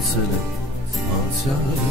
մոռացել եմ անցյալը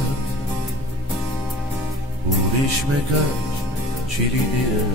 Ուրիշ մեկ այլ չի լինի էր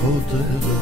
քո տեղը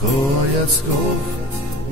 Քո հայացքով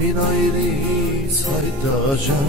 մի նայիր ինձ հայտաժան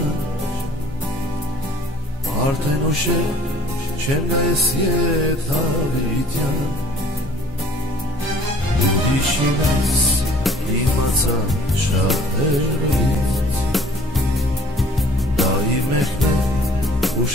Արդեն ուշը չեմ գայես ետ հավիտյան Ուրիշին ես իմացան շատ էր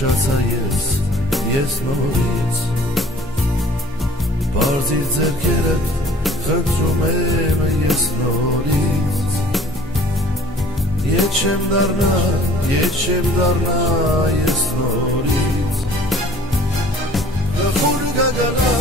ուշացա ես, ես նորից Բարձիր ձերքերդ խնդրում եմ ես նորից Ետ չեմ դարնա, ետ չեմ դարնա ես նորից Գխուր գագանա,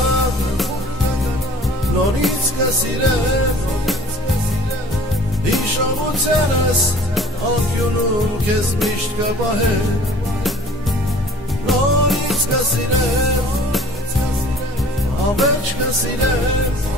նորից կսիրեմ Իշամությանս անկյունում կեզ միշտ կպահեմ կսիրեմ, ամերջ կսիրեմ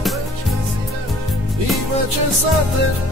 Իմը չես ատեր,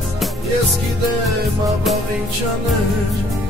ես գիտեմ ապավ ինչ անել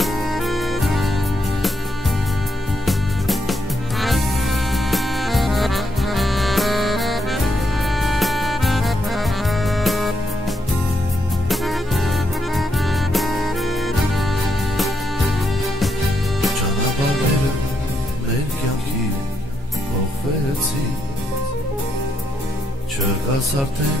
Չկաս արդեն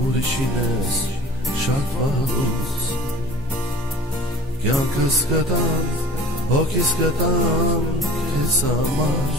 ուրիշին ես շատ վաղուց Կյանքս կտամ, հոգիս կտամ քեզ համար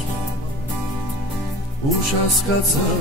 Ուշ հասկացա,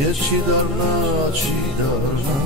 ես չի դառնա, չի դառնա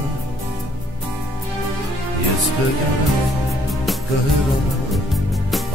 Ես կգանամ, կհեռանամ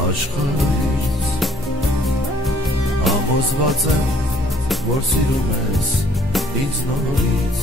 աշխարհից Ամոզված եմ, որ սիրում ես ինձ նորից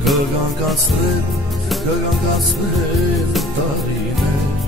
Կգանկացնեն, կգանկացնեն տարիներ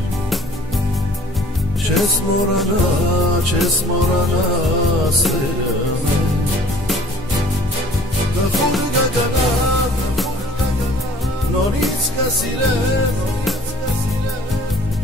Չես մորանա, չես մորանա սերը Կխուր կգնամ, նորից կսիրեմ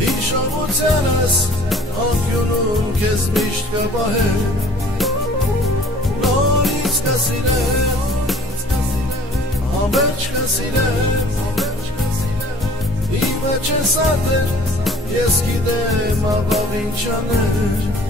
Իշամությանս անկյունում կեզ միշտ կպահեմ կսիրեմ, ամերջ կսիրեմ Իմը չես ատեր, ես գիտեմ ապավ ինչ անել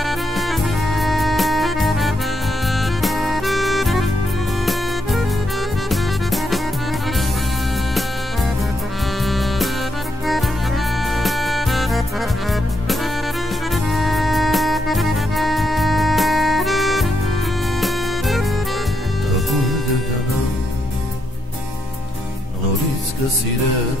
կսիրեմ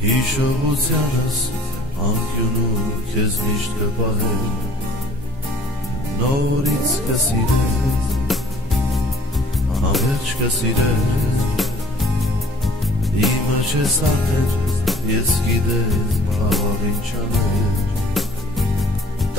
Հիշողությանս անկյունում քեզ միշտ կպահեմ Նորից կսիրեմ Ամերջ կսիրեմ Իմը չես ատեր ես գիտեմ բավավ ինչ անել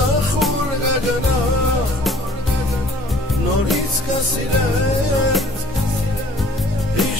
Տախուր կգնամ նորից կսիրեմ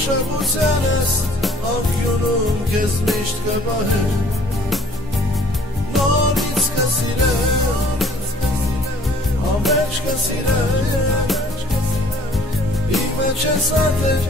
Հիշողությանս անկյունում կեզ միշտ կպահեմ Նորից կսիրեմ ամերջ կսիրեմ Իմը չես ատեր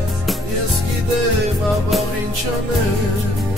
ես գիտեմ ապավ ինչ անել